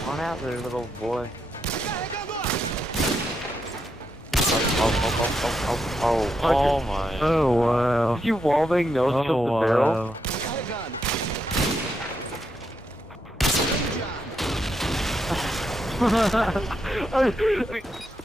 Come on out there, little boy. Oh, oh, oh, oh, oh, oh, oh. Oh my. Oh, wow. Did you wallbang no Oh, tilt the wow. barrel? Shit.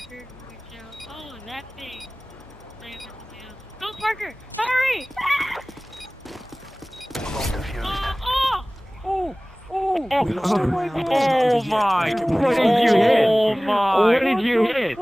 Parker, good. Oh, that thing. Slam it down. Go, Parker! Hurry! Ah! Oh, oh! Oh, Oh my god. Oh my. What did you hit? Oh my. What did you hit?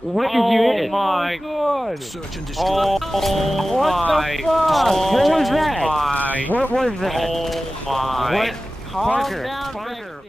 What did Oh you hit? Oh my. god. Search and destroy. Oh, oh What my. the fuck? Oh What was that? My. What was that? Oh my. What? Parker, Parker.